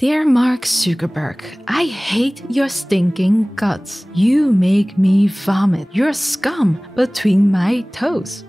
Dear Mark Zuckerberg, I hate your stinking guts. You make me vomit. You're scum between my toes.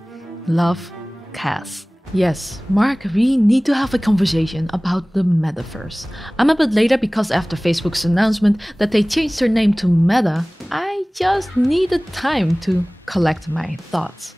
Love, Cas. Yes, Mark, we need to have a conversation about the metaverse. I'm a bit later because after Facebook's announcement that they changed their name to Meta, I just needed time to collect my thoughts.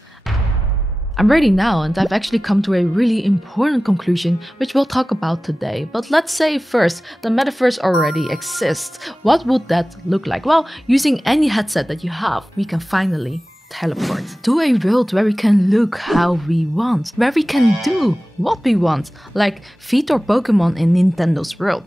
I'm ready now and I've actually come to a really important conclusion which we'll talk about today. But let's say first, the metaverse already exists. What would that look like? Well, using any headset that you have, we can finally teleport to a world where we can look how we want, where we can do what we want, like feed our Pokemon in Nintendo's world.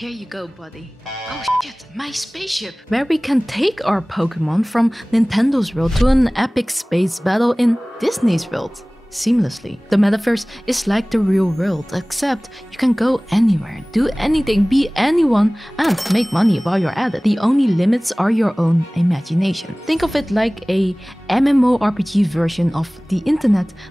Here you go, buddy. Oh shit, my spaceship! Where we can take our Pokemon from Nintendo's world to an epic space battle in Disney's world seamlessly. The metaverse is like the real world, except you can go anywhere, do anything, be anyone, and make money while you're at it. The only limits are your own imagination. Think of it like a MMORPG version of the internet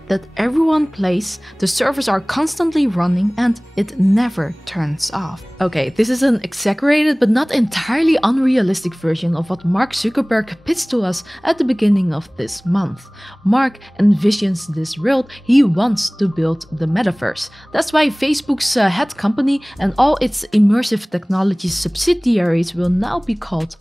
that everyone plays, the servers are constantly running, and it never turns off. Okay, this is an exaggerated but not entirely unrealistic version of what Mark Zuckerberg pitched to us at the beginning of this month. Mark envisions this he wants to build the metaverse. That's why Facebook's uh, head company and all its immersive technology subsidiaries will now be called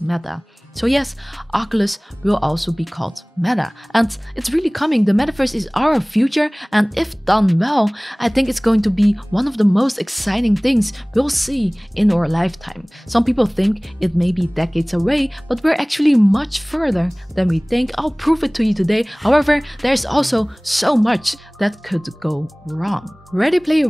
Meta. So yes, Oculus will also be called Meta. And it's really coming. The metaverse is our future and if done well, I think it's going to be one of the most exciting things we'll see in our lifetime. Some people think it may be decades away, but we're actually much further than we think. I'll prove it to you today. However, there's also so much that could go wrong. Ready Player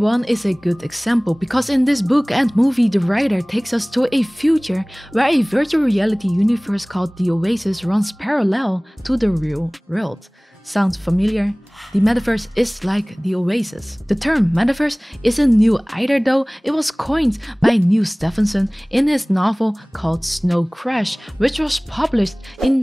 One is a good example because in this book and movie the writer takes us to a future where a virtual reality universe called the Oasis runs parallel to the real world. Sounds familiar? The metaverse is like the oasis. The term metaverse isn't new either though, it was coined by Neal Stephenson in his novel called Snow Crash, which was published in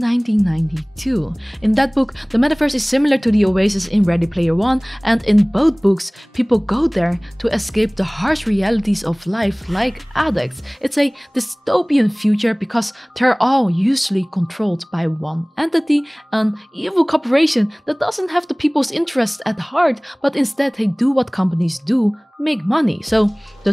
1992. In that book, the metaverse is similar to the oasis in Ready Player One, and in both books, people go there to escape the harsh realities of life like addicts. It's a dystopian future because they're all usually controlled by one entity, an evil corporation that doesn't have the people's interest at heart, but instead they do what companies do make money. So the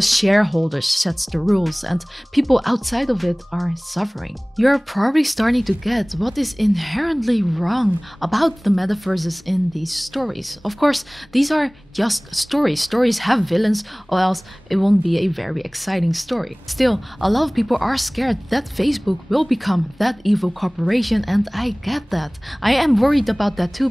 shareholders sets the rules and people outside of it are suffering. You're probably starting to get what is inherently wrong about the metaverses in these stories. Of course, these are just stories. Stories have villains or else it won't be a very exciting story. Still, a lot of people are scared that Facebook will become that evil corporation and I get that. I am worried about that too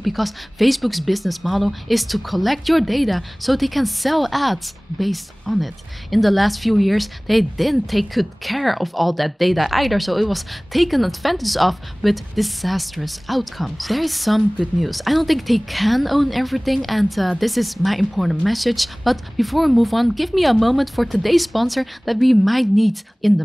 because Facebook's business model is to collect your data so they can sell ads based on it. In the last few years, they didn't take good care of all that data either, so it was taken advantage of with disastrous outcomes. There is some good news. I don't think they can own everything, and uh, this is my important message. But before we move on, give me a moment for today's sponsor that we might need in the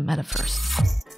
metaverse.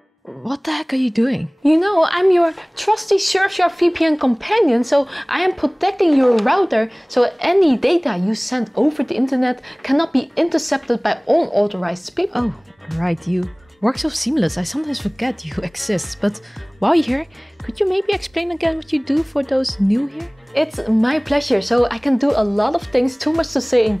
What the heck are you doing? You know, I'm your trusty Surfshark VPN companion, so I am protecting your router so any data you send over the internet cannot be intercepted by unauthorized people. Oh, right, you work so seamless. I sometimes forget you exist. But while you're here, could you maybe explain again what you do for those new here? It's my pleasure. So I can do a lot of things, too much to say in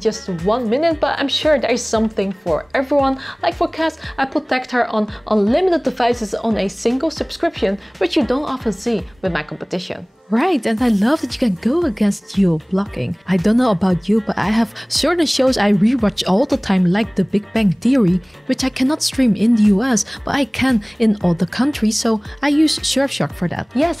just one minute, but I'm sure there is something for everyone. Like for Cas, I protect her on unlimited devices on a single subscription, which you don't often see with my competition. Right, and I love that you can go against geo blocking. I don't know about you, but I have certain shows I rewatch all the time, like The Big Bang Theory, which I cannot stream in the US, but I can in other countries, so I use Surfshark for that. Yes,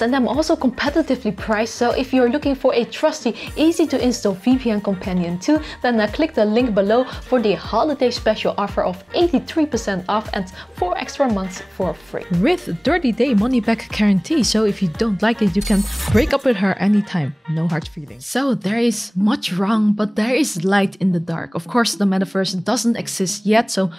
and I'm also competitively priced, so if you're looking for a trusty, easy to install VPN companion too, then uh, click the link below for the holiday special offer of 83% off and 4 extra months for free. With 30 day money back guarantee, so if you don't like it, you can break up with her anytime. No hard feelings. So there is much wrong, but there is light in the dark. Of course, the metaverse doesn't exist yet, so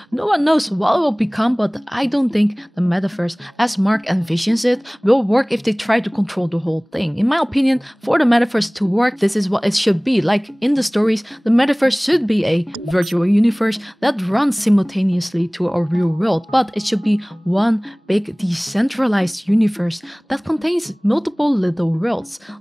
no one knows what it will become, but I don't think the metaverse, as Mark envisions it, will work if they try to control the whole thing. In my opinion, for the metaverse to work, this is what it should be. Like in the stories, the metaverse should be a virtual universe that runs simultaneously to a real world, but it should be one big decentralized universe that contains multiple little worlds.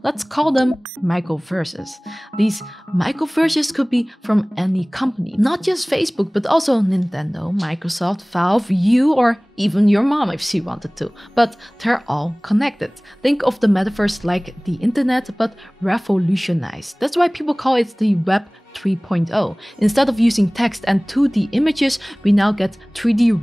Let's call them microverses. These microverses could be from any company, not just Facebook, but also Nintendo, Microsoft, Valve, you, or even your mom if she wanted to. But they're all connected. Think of the metaverse like the internet, but revolutionized. That's why people call it the Web 3.0. Instead of using text and 2D images, we now get 3D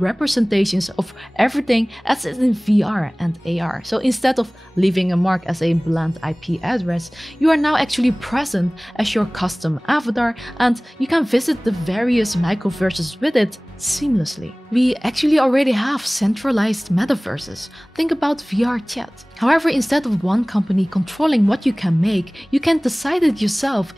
representations of everything as in VR and AR. So instead of leaving a mark as a bland IP address, you are now actually present as your custom avatar and you can visit the various microverses with it seamlessly. We actually already have centralized metaverses. Think about VRChat. However, instead of one company controlling what you can make, you can decide it yourself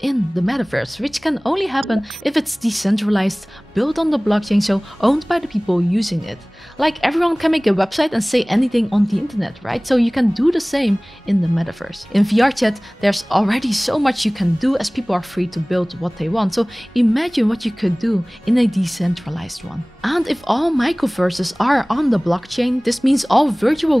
in the metaverse, which can only happen if it's decentralized, built on the blockchain, so owned by the people using it. Like everyone can make a website and say anything on the internet, right? So you can do the same in the metaverse. In VRChat, there's already so much you can do as people are free to build what they want. So imagine what you could do in a decentralized one. And if all microverses are on the blockchain, this means all virtual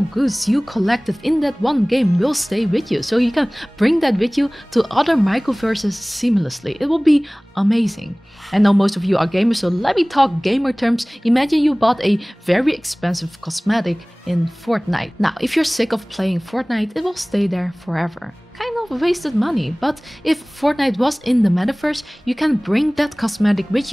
goods you collected in that one game will stay with you. So you can bring that with you to other microverses seamlessly. It will be amazing. I know most of you are gamers, so let me talk gamer terms. Imagine you bought a very expensive cosmetic in Fortnite. Now, if you're sick of playing Fortnite, it will stay there forever kind of wasted money. But if Fortnite was in the metaverse, you can bring that cosmetic with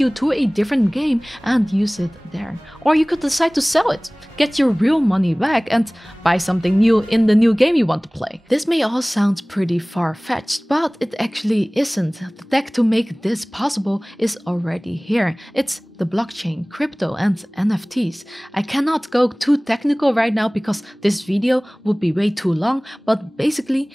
you to a different game and use it there. Or you could decide to sell it, get your real money back and buy something new in the new game you want to play. This may all sound pretty far-fetched, but it actually isn't. The tech to make this possible is already here. It's the blockchain, crypto, and NFTs. I cannot go too technical right now because this video would be way too long, but basically,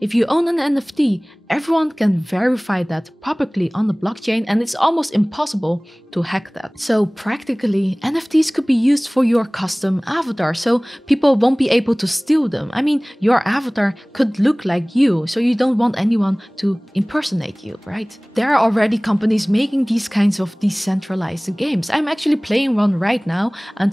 if you own an NFT, everyone can verify that publicly on the blockchain and it's almost impossible to hack that. So practically, NFTs could be used for your custom avatar, so people won't be able to steal them. I mean, your avatar could look like you, so you don't want anyone to impersonate you, right? There are already companies making these kinds of decentralized games. I'm actually playing one right now, and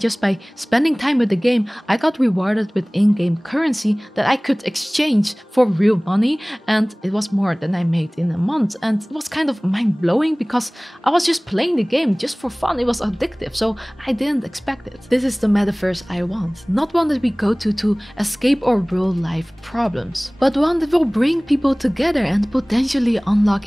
just by spending time with the game, I got rewarded with in-game currency that I could exchange for real money, and it was more more than I made in a month. And it was kind of mind blowing because I was just playing the game just for fun. It was addictive, so I didn't expect it. This is the metaverse I want. Not one that we go to to escape our real life problems, but one that will bring people together and potentially unlock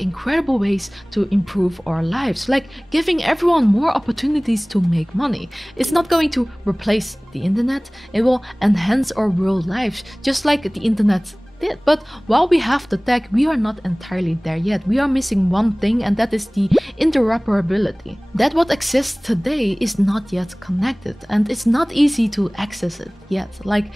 incredible ways to improve our lives, like giving everyone more opportunities to make money. It's not going to replace the internet, it will enhance our real lives, just like the internet did. But while we have the tech, we are not entirely there yet. We are missing one thing and that is the interoperability. That what exists today is not yet connected and it's not easy to access it yet. Like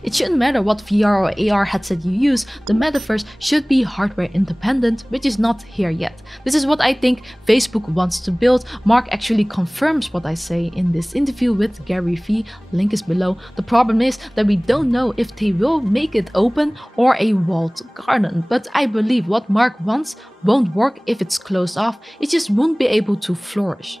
it shouldn't matter what VR or AR headset you use, the metaverse should be hardware independent, which is not here yet. This is what I think Facebook wants to build. Mark actually confirms what I say in this interview with Gary Vee, link is below. The problem is that we don't know if they will make it open or a walled garden, but I believe what Mark wants won't work if it's closed off, it just won't be able to flourish.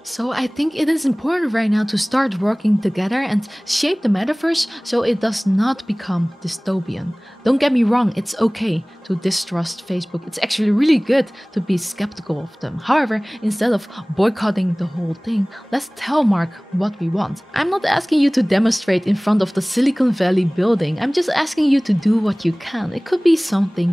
So I think it is important right now to start working together and shape the metaverse so it does not become dystopian. Don't get me wrong, it's okay to distrust Facebook. It's actually really good to be skeptical of them. However, instead of boycotting the whole thing, let's tell Mark what we want. I'm not asking you to demonstrate in front of the Silicon Valley building. I'm just asking you to do what you can. It could be something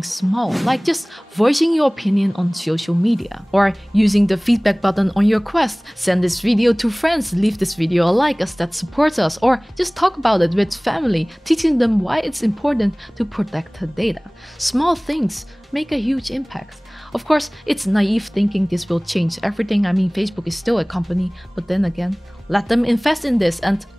small, like just voicing your opinion on social media, or using the feedback button on your Quest. Send this video to friends, leave this video a like as that supports us, or just talk about it with family, teaching them why it's important to protect the data. Small things make a huge impact. Of course, it's naive thinking this will change everything. I mean, Facebook is still a company, but then again, let them invest in this and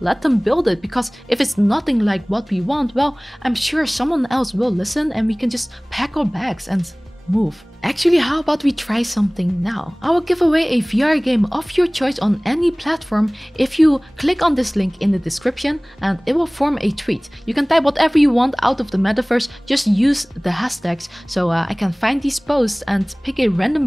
let them build it because if it's nothing like what we want, well, I'm sure someone else will listen and we can just pack our bags and move. Actually, how about we try something now? I will give away a VR game of your choice on any platform if you click on this link in the description and it will form a tweet. You can type whatever you want out of the metaverse, just use the hashtags so uh, I can find these posts and pick a random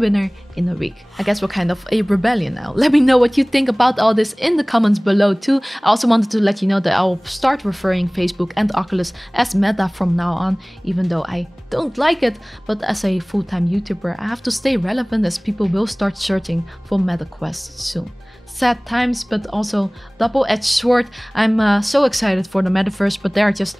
winner in a week. I guess we're kind of a rebellion now. Let me know what you think about all this in the comments below too. I also wanted to let you know that I will start referring Facebook and Oculus as Meta from now on, even though I don't like it, but as a full-time YouTuber, I have to stay relevant as people will start searching for MetaQuest soon. Sad times, but also double-edged sword. I'm uh, so excited for the metaverse, but there are just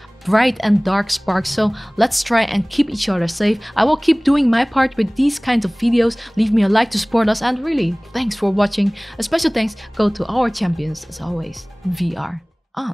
bright and dark sparks, so let's try and keep each other safe. I will keep doing my part with these kinds of videos. Leave me a like to support us, and really, thanks for watching. A special thanks go to our champions, as always, VR.